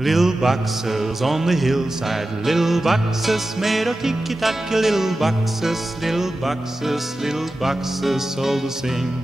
Little boxes on the hillside, little boxes made of ticky tacky, little boxes, little boxes, little boxes, all the same.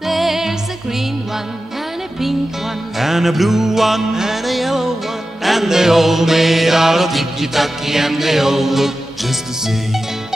There's a green one and a pink one And a blue one, and a yellow one, and they all made out of ticky tacky, and they all look just the same.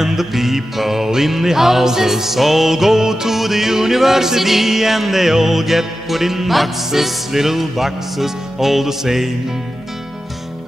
And the people in the houses Houses. all go to the university and they all get put in boxes, Boxes. little boxes, all the same.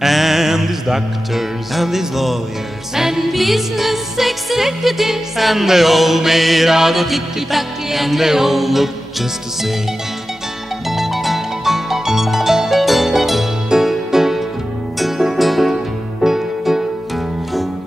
And these doctors, and these lawyers, and business executives and they all made out of ticky tacky and they all look just the same.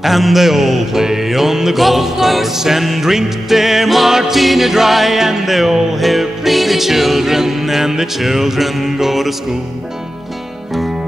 And they all play on the golf course. and drink their martini dry. And they all have pretty children, and the children go to school.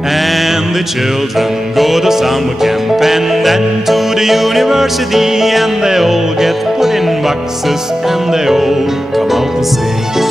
And the children go to summer camp and then to the university. And they all get put in boxes, and they all come out the same.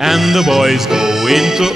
And the boys go into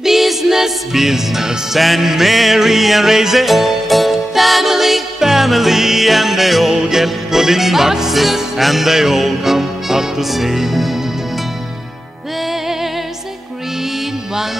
business. business and marry and raise a family. family. And they all get put in boxes Boxes. and they all come out the same. There's a green one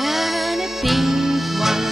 and a pink one.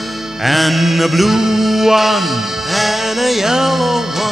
And a blue one. And a yellow one,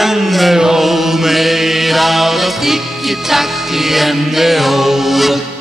and they're all made out of ticky tacky and they're all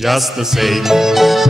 just the same.